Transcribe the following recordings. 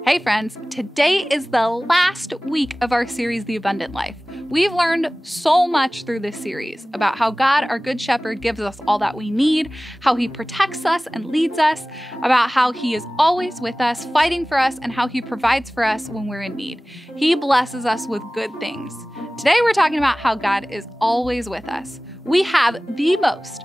Hey, friends, today is the last week of our series, The Abundant Life. We've learned so much through this series about how God, our Good Shepherd, gives us all that we need, how He protects us and leads us, about how He is always with us, fighting for us, and how He provides for us when we're in need. He blesses us with good things. Today, we're talking about how God is always with us. We have the most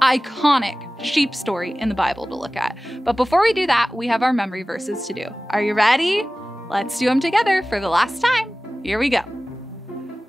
iconic sheep story in the Bible to look at. But before we do that, we have our memory verses to do. Are you ready? Let's do them together for the last time. Here we go.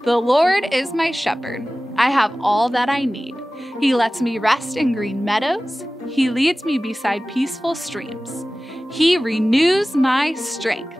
The Lord is my shepherd. I have all that I need. He lets me rest in green meadows. He leads me beside peaceful streams. He renews my strength.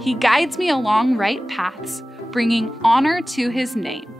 He guides me along right paths, bringing honor to his name.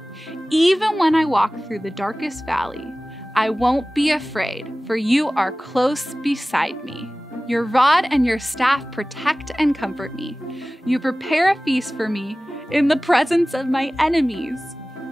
Even when I walk through the darkest valley, I won't be afraid, for you are close beside me. Your rod and your staff protect and comfort me. You prepare a feast for me in the presence of my enemies.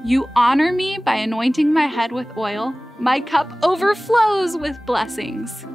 You honor me by anointing my head with oil. My cup overflows with blessings.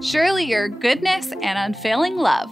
Surely your goodness and unfailing love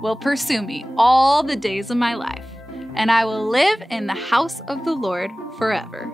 will pursue me all the days of my life, and I will live in the house of the Lord forever.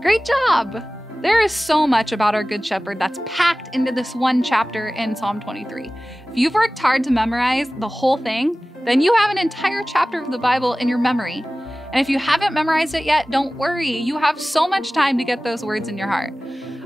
Great job! There is so much about our Good Shepherd that's packed into this one chapter in Psalm 23. If you've worked hard to memorize the whole thing, then you have an entire chapter of the Bible in your memory. And if you haven't memorized it yet, don't worry. You have so much time to get those words in your heart.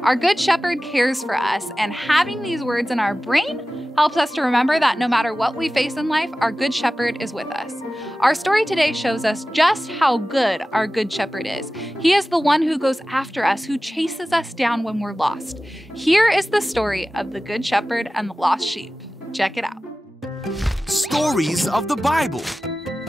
Our Good Shepherd cares for us, and having these words in our brain helps us to remember that no matter what we face in life, our Good Shepherd is with us. Our story today shows us just how good our Good Shepherd is. He is the one who goes after us, who chases us down when we're lost. Here is the story of the Good Shepherd and the lost sheep. Check it out. Stories of the Bible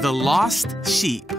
The Lost Sheep.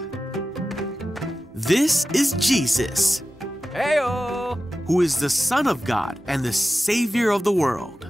This is Jesus. Heyo! Who is the Son of God and the Savior of the world.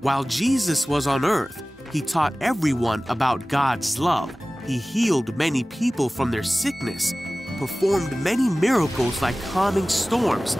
While Jesus was on earth, he taught everyone about God's love. He healed many people from their sickness, performed many miracles like calming storms,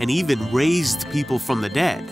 and even raised people from the dead.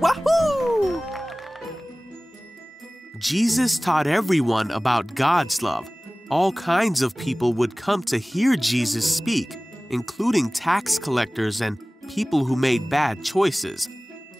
Wahoo! Jesus taught everyone about God's love. All kinds of people would come to hear Jesus speak, including tax collectors and people who made bad choices.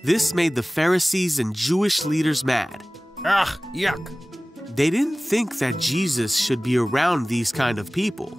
This made the Pharisees and Jewish leaders mad. Ugh, yuck. They didn't think that Jesus should be around these kind of people.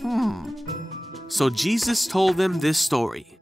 Hmm. So Jesus told them this story.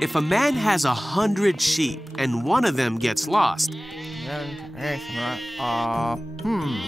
If a man has a hundred sheep and one of them gets lost, Uh, hmm.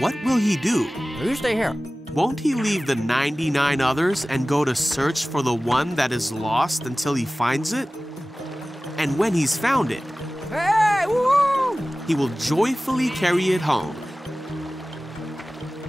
what will he do? You stay here. Won't he leave the 99 others and go to search for the one that is lost until he finds it? And when he's found it, Hey, he will joyfully carry it home.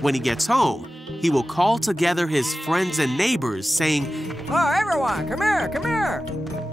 When he gets home, he will call together his friends and neighbors, saying, Oh, everyone, come here, come here.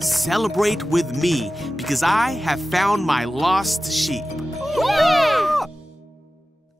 Celebrate with me, because I have found my lost sheep. Yeah!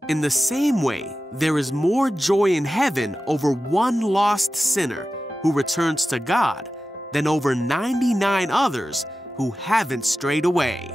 In the same way, there is more joy in heaven over one lost sinner who returns to God than over 99 others who haven't strayed away.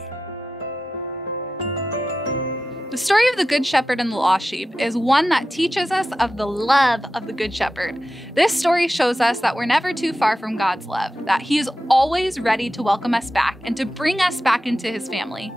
The story of the Good Shepherd and the lost sheep is one that teaches us of the love of the Good Shepherd. This story shows us that we're never too far from God's love, that He is always ready to welcome us back and to bring us back into His family.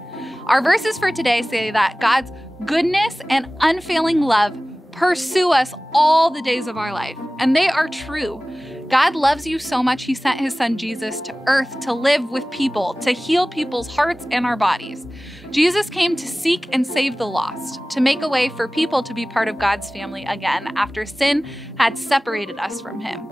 Our verses for today say that God's goodness and unfailing love pursue us all the days of our life, and they are true. God loves you so much, He sent His Son Jesus to earth to live with people, to heal people's hearts and our bodies. Jesus came to seek and save the lost, to make a way for people to be part of God's family again after sin had separated us from Him.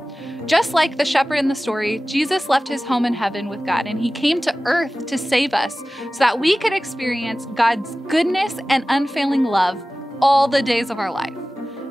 Just like the shepherd in the story, Jesus left his home in heaven with God and he came to earth to save us so that we could experience God's goodness and unfailing love all the days of our life.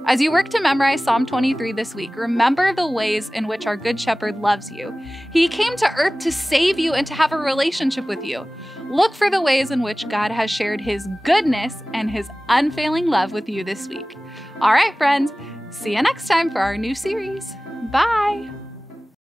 As you work to memorize Psalm 23 this week, remember the ways in which our Good Shepherd loves you. He came to earth to save you and to have a relationship with you. Look for the ways in which God has shared His goodness and His unfailing love with you this week. All right, friends, see you next time for our new series. Bye.